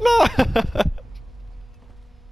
no!